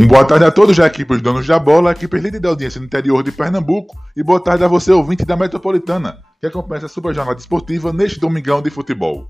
Um boa tarde a todos, já equipes donos da bola, equipes líder da audiência no interior de Pernambuco e boa tarde a você, ouvinte da Metropolitana, que acompanha essa super jornada esportiva neste domingão de futebol.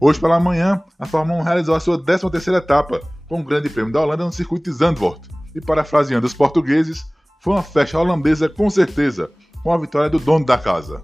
Hoje pela manhã, a Fórmula 1 realizou a sua 13ª etapa, com o Grande Prêmio da Holanda no circuito de Zandvoort. E parafraseando os portugueses, foi uma festa holandesa com certeza, com a vitória do dono da casa.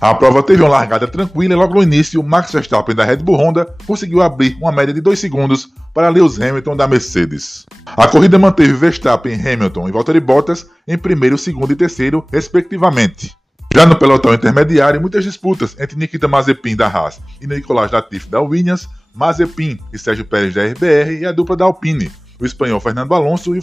A prova teve uma largada tranquila e logo no início, Max Verstappen da Red Bull Honda conseguiu abrir uma média de 2 segundos para Lewis Hamilton da Mercedes. A corrida manteve Verstappen, Hamilton e Valtteri Bottas em primeiro, segundo e terceiro, respectivamente. Já no pelotão intermediário, muitas disputas entre Nikita Mazepin da Haas e Nicolas Latifi da Williams, Mazepin e Sérgio Pérez da RBR e a dupla da Alpine, o espanhol Fernando Alonso e o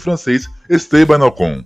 francês Esteban Ocon.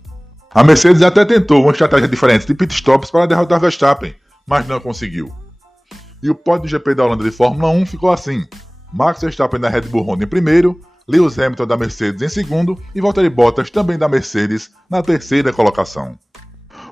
A Mercedes até tentou uma estratégia diferente de pitstops para derrotar Verstappen, mas não conseguiu. E o pódio do GP da Holanda de Fórmula 1 ficou assim: Max Verstappen da Red Bull Honda em primeiro, Lewis Hamilton da Mercedes em segundo e Valtteri Bottas também da Mercedes na terceira colocação.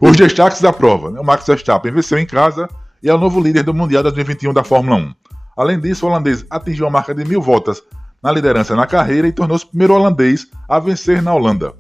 Os destaques da prova: o Max Verstappen venceu em casa e é o novo líder do Mundial 2021 da Fórmula 1. Além disso, o holandês atingiu a marca de mil voltas na liderança na carreira e tornou-se o primeiro holandês a vencer na Holanda.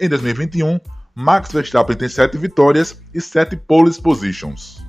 Em 2021, Max Verstappen tem 7 vitórias e 7 pole positions.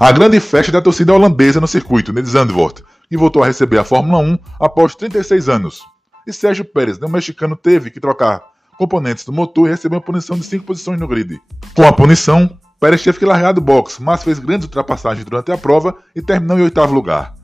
A grande festa da torcida holandesa no circuito de Zandvoort, que voltou a receber a Fórmula 1 após 36 anos. E Sérgio Pérez, o mexicano, teve que trocar componentes do motor e recebeu uma punição de 5 posições no grid. Com a punição, Pérez teve que largar do box, mas fez grandes ultrapassagens durante a prova e terminou em oitavo lugar.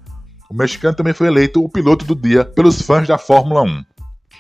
O mexicano também foi eleito o piloto do dia pelos fãs da Fórmula 1.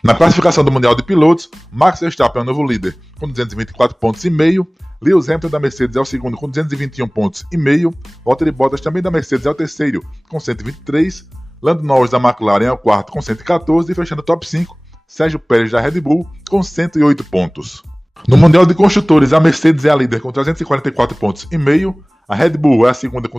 Na classificação do Mundial de Pilotos, Max Verstappen é o novo líder com 224 pontos e meio, Lewis Hamilton da Mercedes é o segundo com 221 pontos e meio, Valtteri Bottas também da Mercedes é o terceiro com 123, Lando Norris da McLaren é o quarto com 114 e fechando o top 5, Sérgio Pérez da Red Bull com 108 pontos. No Mundial de Construtores, a Mercedes é a líder com 344 pontos e meio, a Red Bull é a segunda com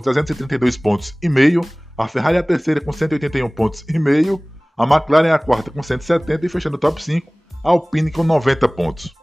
332 pontos e meio, a Ferrari é a terceira com 181 pontos e meio, a McLaren é a quarta com 170 e fechando o top 5, a Alpine com 90 pontos.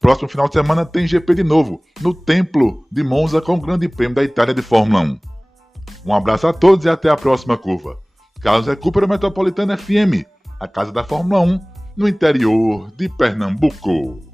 Próximo final de semana tem GP de novo, no Templo de Monza com o Grande Prêmio da Itália de Fórmula 1. Um abraço a todos e até a próxima curva. Carlos Recupero Metropolitana FM, a casa da Fórmula 1, no interior de Pernambuco.